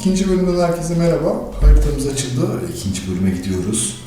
İkinci bölümden herkese merhaba. Haritamız açıldı. İkinci bölüme gidiyoruz.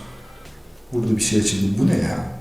Burada bir şey açıldı. Bu ne ya?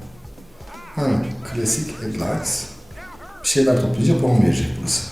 Ha, klasik headlights. Bir şeyler toplayınca puan verecek burası.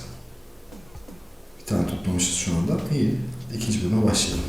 Bir tane toplamışız şu anda. İyi. İkinci bölüme başlayalım.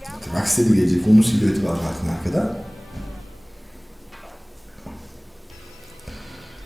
Evet, Rocksteady gelecek. Onun silüeti var zaten arkada.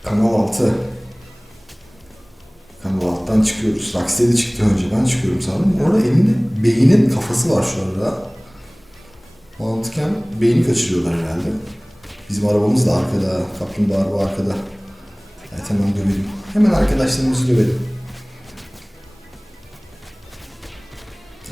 Kanal 6. Kanal alttan çıkıyoruz. Rocksteady çıktı önce. Ben çıkıyorum sanırım. Orada elinde beynin kafası var şu anda. Mantıken beyni kaçırıyorlar herhalde. Bizim arabamız da arkada. Kaplumbağa araba arkada. Evet hemen dövelim. Hemen arkadaşlarımızı dövelim.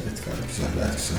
Evet gayet güzel, gayet güzel.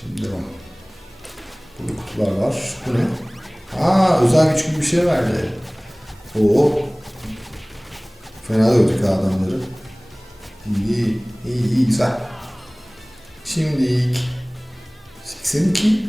Şimdi devam. Burada kutular var. Bu ne? Aa özel güç gibi bir şey verdi. Oo. Fena dövdük adamları. İyi, iyi, iyi, güzel. Şimdi 82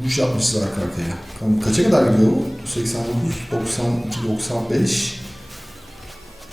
vuruş yapmışız arka arkaya. Tamam, Kaça kadar gidiyor bu? 89, 92, 95.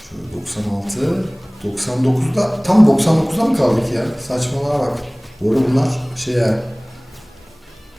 Şöyle 96, 99'da tam 99'da mı kaldık ya? Saçmalığa bak. Bu arada bunlar şey ya.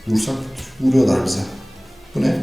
Vursak vuruyorlar bize. Bu ne?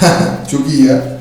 Çok iyi ya.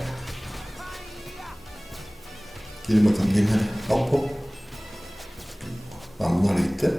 Gelin bakalım gelin hadi. Hop hop. Lan bunlar gitti.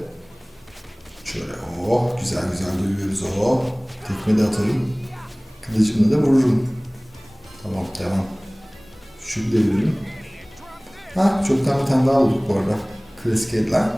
Şöyle oh güzel güzel duyuyoruz oh. Tekme de atarım. Kılıcımla da vururum. Tamam devam. Şunu devirelim. Ha çoktan bir tane daha bulduk bu arada. Klasik headline.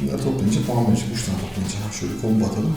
Bunları toplayınca puan verecek. Üç tane toplayınca. Şöyle combo atalım.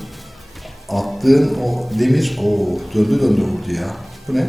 Attığın o demir, o döndü döndü vurdu ya. Bu ne?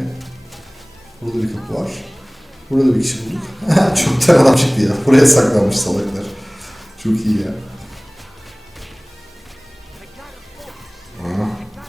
Burada bir kapı var. Burada da bir kişi bulduk. Çok tane adam çıktı ya. Buraya saklanmış salaklar. Çok iyi ya. Aa,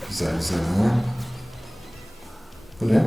güzel güzel ha. Bu ne?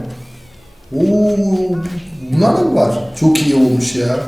Oo, bunlar da mı var? Çok iyi olmuş ya.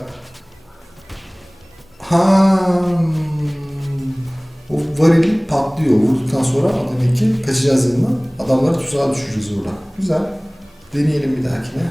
Ha, o varil patlıyor. Vurduktan sonra demek ki kaçacağız yanından. Adamları tuzağa düşüreceğiz orada. Güzel. Deneyelim bir dahakine.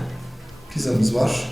Pizzamız var.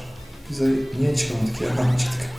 Pizzayı niye çıkamadık ya? Ha çıktık.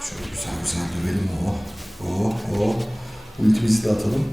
Şöyle güzel güzel dövelim. Oh. Oh. Oh. Ultimizi de atalım.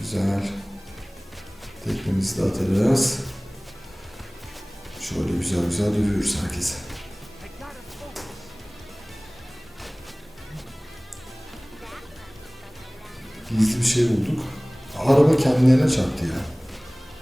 Güzel. Tekmemizi de atarız. Şöyle güzel güzel dövüyoruz herkese. Gizli bir şey bulduk. Araba kendilerine çarptı ya.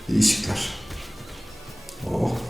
Değişikler.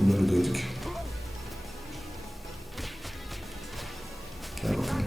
Bunları dövdük. Gel bakalım.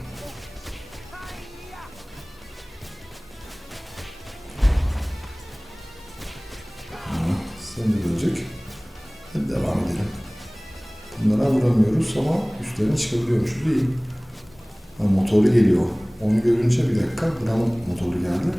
Sen de dövecek. Hadi devam edelim. Bunlara vuramıyoruz ama üstlerine çıkabiliyormuşuz. İyi. Ha, motorlu geliyor. Onu görünce bir dakika. Buranın motorlu geldi.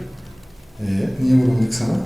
Ee, niye vuramadık sana?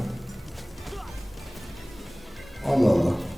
Allah Allah.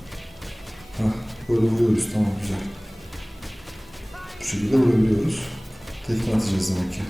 Hah, böyle vuruyoruz. Tamam güzel. Bu şekilde vurabiliyoruz. Tekme atacağız demek ki.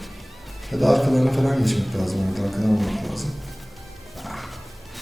Ya da arkalarına falan geçmek lazım. Evet, arkadan vurmak lazım. Ah,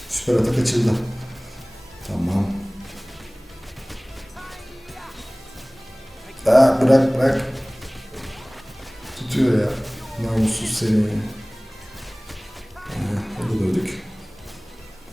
süper atak açıldı. Tamam. Aa, bırak bırak. Tutuyor ya. Namussuz seni. Ee, onu böldük.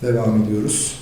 Devam ediyoruz.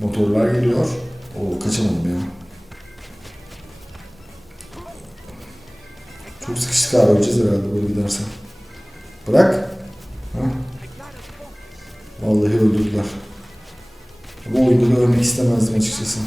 Motorlar geliyor. Oo kaçamadım ya. Çok sıkıştık abi öleceğiz herhalde böyle gidersen. Bırak. Ha. Vallahi öldürdüler. Bu oyunda da ölmek istemezdim açıkçası.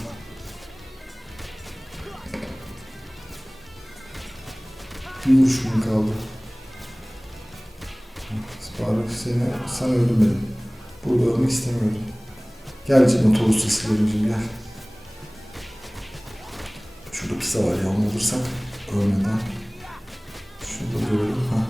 Bir vuruşum kaldı. Bari seni, sen öldürmedin. Burada ölmek istemiyordum. Gel canım toz seslerimcim gel. Şurada pizza var ya onu alırsak ölmeden. Şurada görelim ha.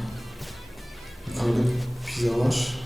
Yukarıda pizza var.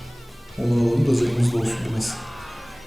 Onu alalım da da olsun biraz.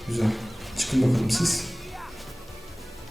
Güzel. Çıkın bakalım siz.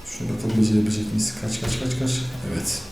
Şunu bakalım becerebilecek miyiz? Kaç kaç kaç kaç. Evet.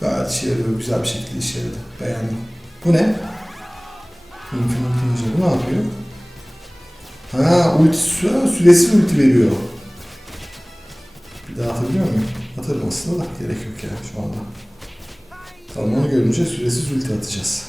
Gayet işe yarıyor. Güzel bir şekilde işe yaradı. Beğendim. Bu ne? Infinite Ninja. Bu ne yapıyor? Ha ulti sü- süresi ulti veriyor. Bir daha atabiliyor muyum? Atarım aslında da gerek yok ya şu anda. Tamam onu görünce süresiz ulti atacağız.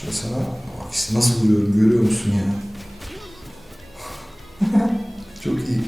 Şöyle sana bak işte nasıl vuruyorum görüyor musun ya? Çok iyi.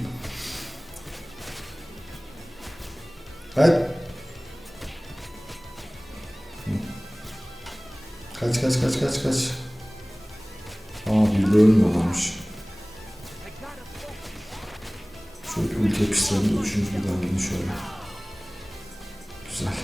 Hadi. Kaç kaç kaç kaç kaç. De ölmüyorlarmış. Şöyle ulti yapıştıralım da üçüncü daha gelin şöyle. Güzel.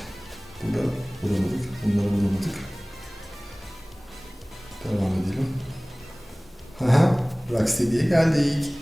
Burada vuramadık. Bunları vuramadık. Devam edelim. Haha. Rocksteady'ye geldik.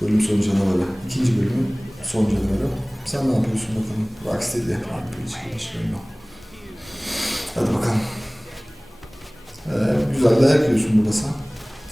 Bölüm son canavarı. İkinci bölümün son canavarı. Sen ne yapıyorsun bakalım? Rocksteady. RPG hiç bilmiyorum. Hadi bakalım. Ee, güzel dayak yiyorsun burada sen.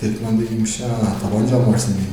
Tekman da giymiş. Ha, tabancam var senin.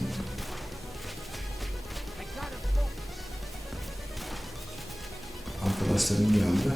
Arkadaşlarım geldi.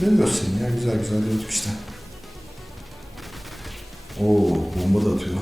Demiyoruz seni ya. Güzel güzel işte. Oo, bomba da atıyor.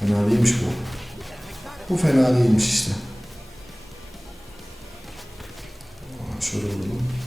Fena değilmiş bu. Bu fena değilmiş işte. Şöyle vuralım.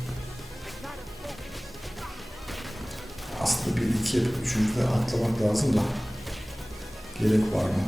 Aslında bir iki yapıp üçüncüde atlamak lazım da. Gerek var mı?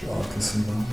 Şu arkasından.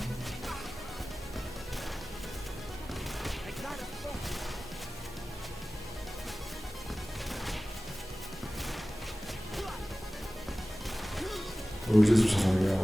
Öleceğiz bu sefer galiba.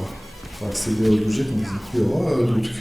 Rocksteady'i öldürecek miyiz? Yok öldürdük.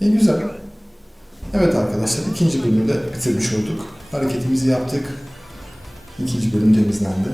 İyi güzel. Evet arkadaşlar ikinci bölümü de bitirmiş olduk. Hareketimizi yaptık. İkinci bölüm temizlendi.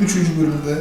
Üçüncü bölümde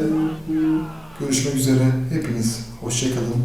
görüşmek üzere. Hepiniz hoşçakalın.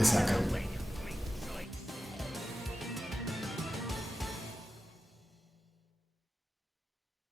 Esen kalın.